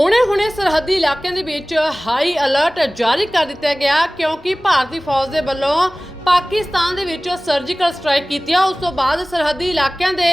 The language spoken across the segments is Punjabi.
ਹੁਣੇ-ਹੁਣੇ ਸਰਹੱਦੀ ਇਲਾਕਿਆਂ ਦੇ ਵਿੱਚ ਹਾਈ ਅਲਰਟ ਜਾਰੀ ਕਰ ਦਿੱਤਾ ਗਿਆ ਕਿਉਂਕਿ ਭਾਰਤੀ ਫੌਜ ਦੇ ਵੱਲੋਂ ਪਾਕਿਸਤਾਨ ਦੇ ਵਿੱਚ ਸਰਜੀਕਲ ਸਟ੍ਰਾਈਕ ਕੀਤੀ ਆ। ਉਸ ਤੋਂ ਬਾਅਦ ਸਰਹੱਦੀ ਇਲਾਕਿਆਂ ਦੇ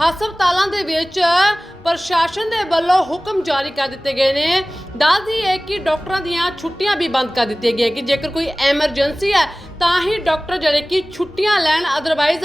ਹਸਪਤਾਲਾਂ ਦੇ ਵਿੱਚ ਪ੍ਰਸ਼ਾਸਨ ਦੇ ਵੱਲੋਂ ਹੁਕਮ ਜਾਰੀ ਕਰ ਦਿੱਤੇ ਗਏ ਨੇ। ਦੱਸਦੀ ਹੈ ਕਿ ਡਾਕਟਰਾਂ ਦੀਆਂ ਛੁੱਟੀਆਂ ਵੀ ਬੰਦ ਕਰ ਦਿੱਤੀਆਂ ਗਈਆਂ ਕਿ ਜੇਕਰ ਕੋਈ ਐਮਰਜੈਂਸੀ ਹੈ, ਤਾਂ ਹੀ ਡਾਕਟਰ ਜਿਹੜੇ ਕਿ ਛੁੱਟੀਆਂ ਲੈਣ ਅਦਰਵਾਈਜ਼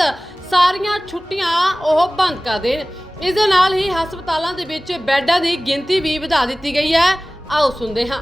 ਸਾਰੀਆਂ ਛੁੱਟੀਆਂ ਉਹ ਬੰਦ ਕਰ ਦੇਣ। ਇਸ ਦੇ ਨਾਲ ਹੀ ਹਸਪਤਾਲਾਂ ਦੇ ਵਿੱਚ ਬੈੱਡਾਂ ਦੀ ਗਿਣਤੀ ਵੀ ਵਧਾ ਦਿੱਤੀ ਗਈ ਹੈ। ਆਓ ਸੁਣਦੇ ਹਾਂ।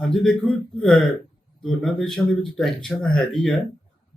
ਹਾਂਜੀ ਦੇਖੋ ਅਹ, ਦੋਨਾਂ ਦੇਸ਼ਾਂ ਦੇ ਵਿੱਚ ਟੈਨਸ਼ਨ ਹੈਗੀ ਹੈ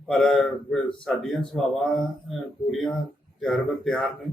ਪਰ ਅਹ, ਸਾਡੀਆਂ ਸੇਵਾਵਾਂ ਅਹ, ਪੂਰੀਆਂ ਤਿਆਰ ਬਰ ਤਿਆਰ ਨੇ।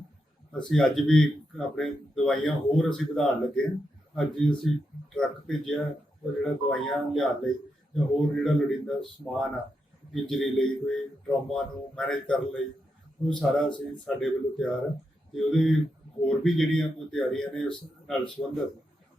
ਅਸੀਂ ਅੱਜ ਵੀ ਆਪਣੇ ਦਵਾਈਆਂ ਹੋਰ ਅਸੀਂ ਵਧਾਉਣ ਲੱਗੇ ਹਾਂ। ਅੱਜ ਹੀ ਅਸੀਂ ਟਰੱਕ ਭੇਜਿਆ ਉਹ ਜਿਹੜਾ ਦਵਾਈਆਂ ਲਿਆਉਣ ਲਈ ਜਾਂ ਹੋਰ ਜਿਹੜਾ ਲੋੜੀਂਦਾ ਸਮਾਨ ਆ ਇੰਜਰੀ ਲਈ ਕੋਈ ਟਰਾਮਾ ਨੂੰ ਮੈਨੇਜ ਕਰਨ ਲਈ ਉਹ ਸਾਰਾ ਅਸੀਂ ਸਾਡੇ ਵੱਲੋਂ ਤਿਆਰ ਹੈ ਤੇ ਉਹਦੇ ਹੋਰ ਵੀ ਜਿਹੜੀਆਂ ਕੋਈ ਤਿਆਰੀਆਂ ਨੇ ਉਸ ਨਾਲ ਸੰਬੰਧਿਤ,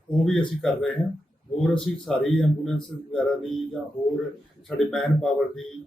ਉਹ ਵੀ ਅਸੀਂ ਕਰ ਰਹੇ ਹਾਂ। ਹੋਰ ਅਸੀਂ ਸਾਰੀ ਐਂਬੂਲੈਂਸ ਵਗੈਰਾ ਦੀ ਜਾਂ ਹੋਰ ਸਾਡੇ ਮੈਨ ਪਾਵਰ ਦੀ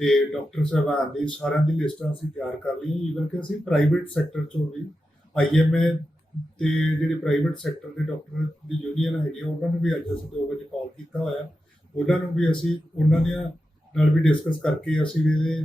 ਤੇ ਡਾਕਟਰ ਸਾਹਿਬਾਨ ਦੀ ਸਾਰਿਆਂ ਦੀ ਲਿਸਟਾਂ ਅਸੀਂ ਤਿਆਰ ਕਰ ਲਈਆਂ। ਈਵਨ ਕਿ ਅਸੀਂ ਪ੍ਰਾਈਵੇਟ ਸੈਕਟਰ ਚੋਂ ਵੀ ਆਈਐਮਏ ਤੇ ਜਿਹੜੇ ਪ੍ਰਾਈਵੇਟ ਸੈਕਟਰ ਦੇ ਡਾਕਟਰ ਦੀ ਯੂਨੀਅਨ ਹੈਗੀ ਉਹਨਾਂ ਨੂੰ ਵੀ ਅੱਜ ਅਸੀਂ 2 ਵਜੇ ਕਾਲ ਕੀਤਾ ਹੋਇਆ। ਉਹਨਾਂ ਨੂੰ ਵੀ ਅਸੀਂ, ਉਹਨਾਂ ਦੀਆਂ ਨਾਲ ਵੀ ਡਿਸਕਸ ਕਰਕੇ ਅਸੀਂ ਇਹਦੇ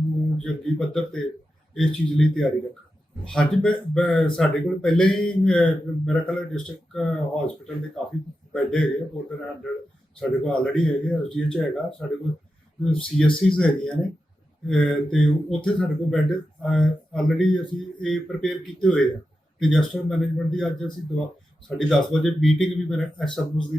ਨੂੰ ਜੰਗੀ ਪੱਧਰ ਤੇ ਇਸ ਚੀਜ਼ ਲਈ ਤਿਆਰੀ ਰੱਖਾਂ ਹਾਂਜੀ ਮੈਂ- ਮੈਂ- ਸਾਡੇ ਕੋਲ ਪਹਿਲੇ ਹੀ ਮੇਰਾ ਖਿਆਲ ਡਿਸਟ੍ਰਿਕਟ ਹਸਪੀਟਲ ਦੇ ਕਾਫੀ ਬੈੱਡ ਹੈਗੇ ਆ more than 100 ਸਾਡੇ ਕੋਲ ਆਲਰੇਡੀ ਹੈਗੇ ਐਸਡੀਐਚ ਹੈਗਾ ਸਾਡੇ ਕੋਲ ਸੀਐਸਸੀਜ਼ ਹੈਗੀਆਂ ਨੇ ਅਹ, ਤੇ ਉੱਥੇ ਸਾਡੇ ਕੋਲ ਬੈੱਡ ਆਲਰੇਡੀ ਅਸੀਂ ਇਹ ਪ੍ਰਿਪੇਅਰ ਕੀਤੇ ਹੋਏ ਆ। ਡਿਜ਼ਾਸਟਰ ਮੈਨੇਜਮੈਂਟ ਦੀ ਅੱਜ ਅਸੀਂ ਦਵਾ ਸਾਡੀ 10 ਵਜੇ ਮੀਟਿੰਗ ਵੀ ਮੇਰੇ ਐਸਐਮਓਸ ਦੀ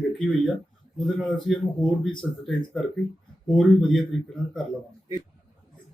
ਰੱਖੀ ਹੋਈ ਆ। ਉਹਦੇ ਨਾਲ ਅਸੀਂ ਇਹਨੂੰ ਹੋਰ ਵੀ ਸੈਂਸਿਟਾਈਜ਼ ਕਰਕੇ ਹੋਰ ਵੀ ਵਧੀਆ ਤਰੀਕੇ ਨਾਲ ਕਰ ਲਵਾਂਗੇ।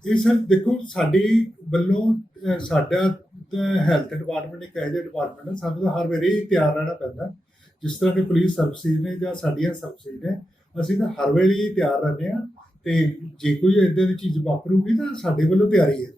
ਇਹ ਸਰ ਦੇਖੋ, ਸਾਡੀ ਵੱਲੋਂ ਸਾਡਾ ਹੈਲਥ ਡਿਪਾਰਟਮੈਂਟ ਇੱਕ ਇਹੋ ਜਿਹਾ ਡਿਪਾਰਟਮੈਂਟ ਹੈ ਸਾਨੂੰ ਤਾਂ ਹਰ ਵੇਲੇ ਹੀ ਤਿਆਰ ਰਹਿਣਾ ਪੈਂਦਾ। ਜਿਸ ਤਰ੍ਹਾਂ ਕਿ ਪੁਲਿਸ ਸਰਵਿਸਿਜ਼ ਨੇ ਜਾਂ ਸਾਡੀਆਂ ਸਰਵਿਸਿਜ਼ ਨੇ, ਅਸੀਂ ਤਾਂ ਹਰ ਵੇਲੇ ਹੀ ਤਿਆਰ ਰਹਿੰਦੇ ਆ ਤੇ ਜੇ ਕੋਈ ਇਦਾਂ ਦੀ ਚੀਜ਼ ਵਾਪਰੂਗੀ ਤਾਂ ਸਾਡੇ ਵੱਲੋਂ ਤਿਆਰੀ ਹੈ।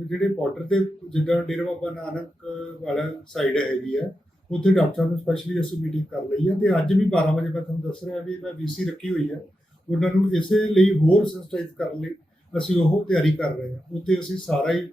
ਜਿਹੜੇ ਬਾਰਡਰ ਤੇ, ਜਿੱਦਾਂ ਡੇਰਾ ਬਾਬਾ ਨਾਨਕ ਵਾਲਾ ਸਾਈਡ ਹੈਗੀ ਆ, ਉੱਥੇ ਡਾਕਟਰਾਂ ਨੂੰ ਸਪੈਸ਼ਲੀ ਅਸੀਂ ਮੀਟਿੰਗ ਕਰ ਲਈ ਹੈ ਤੇ ਅੱਜ ਵੀ 12 ਵਜੇ ਮੈਂ ਤੁਹਾਨੂੰ ਦੱਸ ਰਿਹਾ ਵੀ ਮੈਂ ਵੀਸੀ ਰੱਖੀ ਹੋਈ ਹੈ ਉਹਨਾਂ ਨੂੰ ਇਸੇ ਲਈ ਹੋਰ ਸੈਂਸਿਟਾਈਜ਼ ਕਰਨ ਲਈ ਅਸੀਂ ਉਹ ਤਿਆਰੀ ਕਰ ਰਹੇ ਹਾਂ। ਉੱਥੇ ਅਸੀਂ ਸਾਰਾ ਹੀ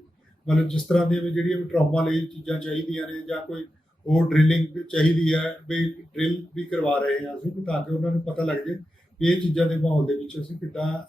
ਮਤਲਬ ਜਿਸ ਤਰ੍ਹਾਂ ਦੀਆਂ ਵੀ ਜਿਹੜੀਆਂ ਵੀ ਟਰਾਮਾ ਲਈ ਚੀਜ਼ਾਂ ਚਾਹੀਦੀਆਂ ਨੇ ਜਾਂ ਕੋਈ ਹੋਰ ਡ੍ਰਿਲਿੰਗ ਚਾਹੀਦੀ ਹੈ, ਵੀ ਡ੍ਰਿਲ ਵੀ ਕਰਵਾ ਰਹੇ ਹਾਂ ਅਸੀਂ ਤਾਂ ਕਿ ਉਹਨਾਂ ਨੂੰ ਪਤਾ ਲੱਗ ਜੇ ਇਹ ਚੀਜ਼ਾਂ ਦੇ ਮਾਹੌਲ ਦੇ ਵਿੱਚ ਅਸੀਂ ਕਿੱਦਾਂ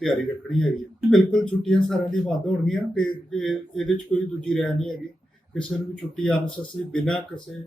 ਤਿਆਰੀ ਰੱਖਣੀ ਹੈਗੀ ਹੈ। ਬਿਲਕੁਲ ਛੁੱਟੀਆਂ ਸਾਰਿਆਂ ਦੀ ਬੰਦ ਹੋਣਗੀਆਂ ਤੇ ਇਹ- ਇਹਦੇ ਵਿੱਚ ਕੋਈ ਦੂਜੀ ਰਾਏ ਨਹੀਂ ਹੈਗੀ। ਕਿਸੇ ਨੂੰ ਵੀ ਛੁੱਟੀ ਅਨਸੈਸਰੀ ਬਿਨਾਂ ਕਿਸੇ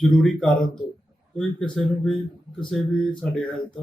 ਜ਼ਰੂਰੀ ਕਾਰਨ ਤੋਂ, ਕੋਈ ਕਿਸੇ ਨੂੰ ਵੀ, ਕਿਸੇ ਵੀ ਸਾਡੇ ਹੈਲਥ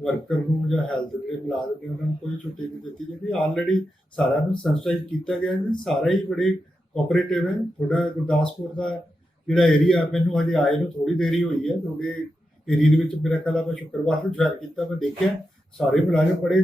ਵਰਕਰ ਨੂੰ ਜਾਂ ਹੈਲਥ ਦੇ ਮੁਲਾਜ਼ਮ ਨੇ ਉਹਨਾਂ ਨੂੰ ਕੋਈ ਛੁੱਟੀ ਨਹੀਂ ਦਿੱਤੀ ਜਾਂਦੀ। ਆਲਰੇਡੀ ਸਾਰਿਆਂ ਨੂੰ ਸੈਂਸਿਟਾਈਜ਼ ਕੀਤਾ ਗਿਆ ਹੈ। ਸਾਰਾ ਹੀ ਬੜੇ ਕੋਆਪਰੇਟਿਵ ਹੈ। ਥੋੜਾ ਗੁਰਦਾਸਪੁਰ ਦਾ ਜਿਹੜਾ ਏਰੀਆ ਮੈਨੂੰ ਹਜੇ ਆਏ ਨੂੰ ਥੋੜੀ ਦੇਰੀ ਹੋਈ ਹੈ। ਤੁਹਾਡੇ ਏਰੀਆ ਦੇ ਵਿੱਚ ਮੇਰਾ ਖਿਆਲ ਆ ਮੈਂ ਸ਼ੁੱਕਰਵਾਰ ਨੂੰ ਜੁਆਇਨ ਕੀਤਾ, ਮੈਂ ਦੇਖਿਆ। ਸਾਰੇ ਮੁਲਾਜ਼ਮ ਬੜੇ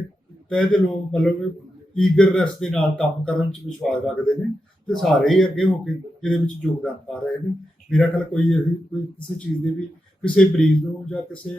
ਤਹਿ ਦੇ ਲੋਕ ਮਤਲਬ ਈਗਰਨੈਸ ਦੇ ਨਾਲ ਕੰਮ ਕਰਨ ਚ ਵਿਸ਼ਵਾਸ ਰੱਖਦੇ ਨੇ ਤੇ ਸਾਰੇ ਹੀ ਅੱਗੇ ਹੋ ਕੇ ਇਹਦੇ ਵਿੱਚ ਯੋਗਦਾਨ ਪਾ ਰਹੇ ਨੇ। ਮੇਰਾ ਖਿਆਲ ਕੋਈ ਇਹੀ ਕੋਈ ਕਿਸੇ ਚੀਜ਼ ਦੇ ਵੀ ਕਿਸੇ ਮਰੀਜ਼ ਨੂੰ ਜਾਂ ਕਿਸੇ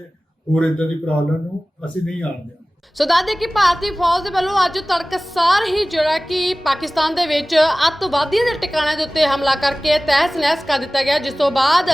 ਹੋਰ ਇਦਾਂ ਦੀ ਪ੍ਰੋਬਲਮ ਨੂੰ ਅਸੀਂ ਨਹੀਂ ਆਉਣ ਦਿਆਂਗੇ ਸੋ ਦੱਸਦੇ ਕਿ ਭਾਰਤੀ ਫੌਜ ਦੇ ਵੱਲੋਂ ਅੱਜ ਤੜਕਸਾਰ ਹੀ ਜਿਹੜਾ ਕਿ ਪਾਕਿਸਤਾਨ ਦੇ ਵਿੱਚ ਅੱਤਵਾਦੀਆਂ ਦੇ ਟਿਕਾਣਿਆਂ ਦੇ ਉੱਤੇ ਹਮਲਾ ਕਰਕੇ ਤਹਿਸ ਨਹਿਸ ਕਰ ਦਿੱਤਾ ਗਿਆ, ਜਿਸ ਤੋਂ ਬਾਅਦ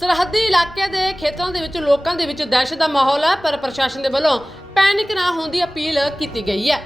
ਸਰਹੱਦੀ ਇਲਾਕੇ ਦੇ ਖੇਤਰਾਂ ਦੇ ਵਿੱਚ ਲੋਕਾਂ ਦੇ ਵਿੱਚ ਦਹਿਸ਼ਤ ਦਾ ਮਾਹੌਲ ਹੈ, ਪਰ ਪ੍ਰਸ਼ਾਸਨ ਦੇ ਵੱਲੋਂ ਪੈਨਿਕ ਨਾ ਹੋਣ ਦੀ ਅਪੀਲ ਕੀਤੀ ਗਈ ਹੈ।